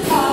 Bye.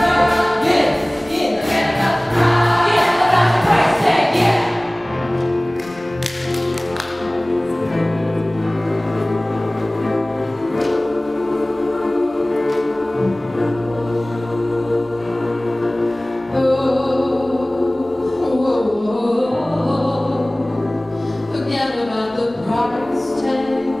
the price tag.